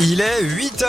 Il est 8h.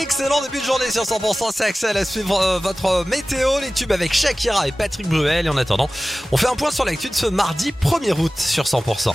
Excellent début de journée sur 100%. C'est Axel à suivre euh, votre météo, les tubes avec Shakira et Patrick Bruel. Et en attendant, on fait un point sur l'actu de ce mardi 1er août sur 100%.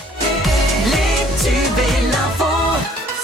Les tubes et l'info,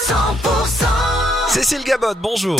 100%. Cécile Gabot, bonjour.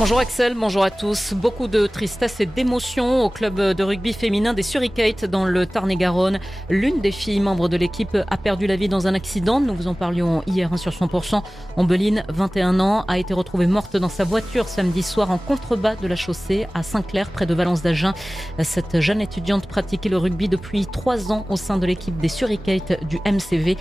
Bonjour Axel, bonjour à tous. Beaucoup de tristesse et d'émotion au club de rugby féminin des Suricates dans le Tarn-et-Garonne. L'une des filles membres de l'équipe a perdu la vie dans un accident. Nous vous en parlions hier hein, sur 100%. Ombeline, 21 ans, a été retrouvée morte dans sa voiture samedi soir en contrebas de la chaussée à Saint-Clair, près de Valence d'Agen. Cette jeune étudiante pratiquait le rugby depuis trois ans au sein de l'équipe des Suricates du MCV,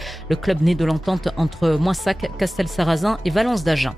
le club né de l'entente entre Moissac, Castel-Sarrazin et Valence d'Agen.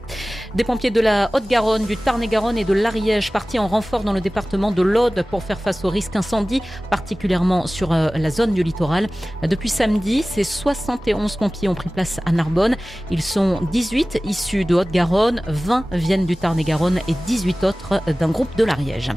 Des pompiers de la Haute-Garonne, du Tarn-et-Garonne et de l'Ariège partis en renfort dans le département de l'Aude pour faire face au risque incendie, particulièrement sur euh, la zone du littoral. Depuis samedi, ces 71 pompiers ont pris place à Narbonne. Ils sont 18 issus de Haute-Garonne, 20 viennent du Tarn-et-Garonne et 18 autres d'un groupe de l'Ariège.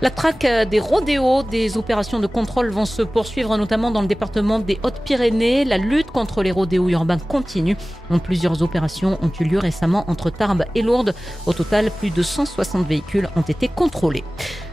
La traque des rodéos, des opérations de contrôle vont se poursuivre notamment dans le département des Hautes-Pyrénées. La lutte contre les rodéos urbains continue. Plusieurs opérations ont eu lieu récemment entre Tarbes et Lourdes. Au total, plus de 160 véhicules ont été contrôlés.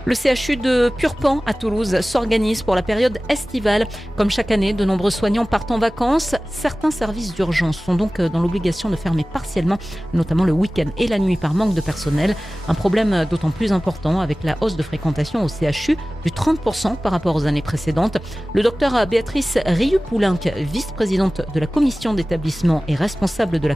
Le CHU de Purpan à Toulouse s'organise pour la période estivale. Comme chaque année, de nombreux soignants partent en vacances. Certains services d'urgence sont donc dans l'obligation de fermer partiellement, notamment le week-end et la nuit par manque de personnel. Un problème d'autant plus important avec la hausse de fréquentation au CHU de 30% par rapport aux années précédentes. Le docteur Béatrice Riu-Poulenc, vice-présidente de la commission d'établissement et responsable de la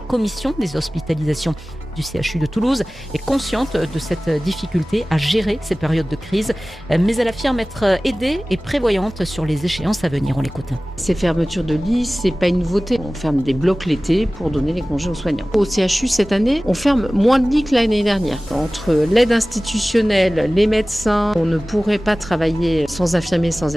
commission des hospitalisations du CHU de Toulouse, est consciente de cette difficulté à gérer ces périodes de crise, mais elle affirme être aidée et prévoyante sur les échéances à venir. On l'écoute. Ces fermetures de lits, c'est pas une nouveauté. On ferme des blocs l'été pour donner les congés aux soignants. Au CHU cette année, on ferme moins de lits que l'année dernière. Entre l'aide institutionnelle, les médecins, on ne pourrait pas travailler sans infirmiers, sans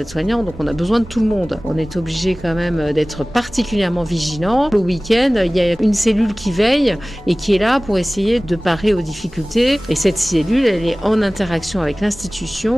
aides-soignants, donc on a besoin de tout le monde. On est obligé quand même d'être particulièrement vigilant. Le week-end, il y a une cellule qui veille et qui est là pour essayer de parer aux difficultés. Et cette cellule, elle est en interaction avec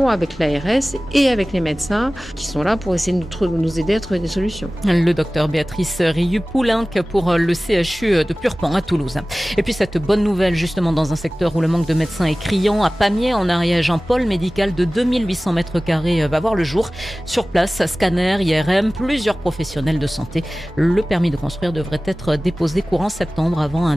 avec l'ARS et avec les médecins qui sont là pour essayer de nous, nous aider à trouver des solutions. Le docteur Béatrice Riu-Poulenc pour le CHU de Purpan à Toulouse. Et puis cette bonne nouvelle justement dans un secteur où le manque de médecins est criant, à Pamiers en Ariège, un pôle médical de 2800 mètres carrés va voir le jour. Sur place, scanner, IRM, plusieurs professionnels de santé. Le permis de construire devrait être déposé courant septembre avant un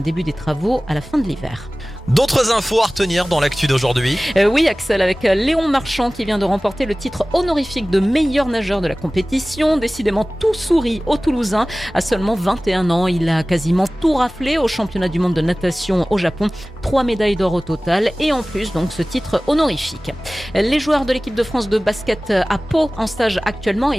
début des travaux à la fin de l'hiver. D'autres infos à retenir dans l'actu d'aujourd'hui? Euh, oui, Axel, avec Léon Marchand qui vient de remporter le titre honorifique de meilleur nageur de la compétition. Décidément tout sourit au Toulousain. À seulement 21 ans, il a quasiment tout raflé au championnat du monde de natation au Japon. Trois médailles d'or au total et en plus donc ce titre honorifique. Les joueurs de l'équipe de France de basket à Pau en stage actuellement et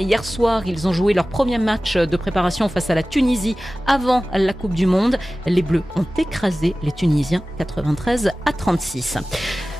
hier soir, ils ont joué leur premier match de préparation face à la Tunisie avant la Coupe du Monde. Les Bleus ont écrasé les Tunisiens 93 à 36.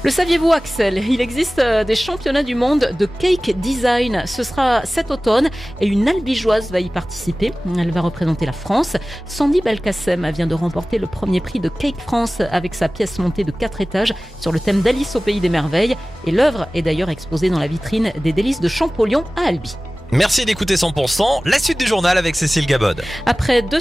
Le saviez-vous, Axel? Il existe euh, des championnats du monde de cake design. Ce sera cet automne et une albigeoise va y participer. Elle va représenter la France. Sandy Belkacem vient de remporter le premier prix de Cake France avec sa pièce montée de 4 étages sur le thème d'Alice au pays des merveilles. Et l'œuvre est d'ailleurs exposée dans la vitrine des délices de Champollion à Albi. Merci d'écouter 100%. La suite du journal avec Cécile Gabod. Après deux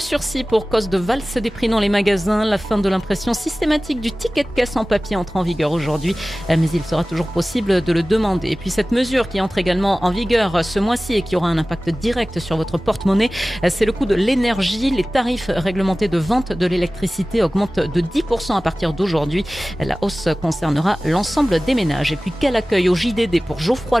sursis pour cause de valse des prix dans les magasins, la fin de l'impression systématique du ticket de caisse en papier entre en vigueur aujourd'hui. Mais il sera toujours possible de le demander. Et puis cette mesure qui entre également en vigueur ce mois-ci et qui aura un impact direct sur votre porte-monnaie, c'est le coût de l'énergie. Les tarifs réglementés de vente de l'électricité augmentent de 10% à partir d'aujourd'hui. La hausse concernera l'ensemble des ménages. Et puis quel accueil au JDD pour Geoffroy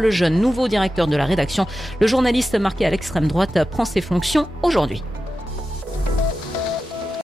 Lejeune, nouveau directeur de la rédaction. Le journaliste marqué à l'extrême droite prend ses fonctions aujourd'hui.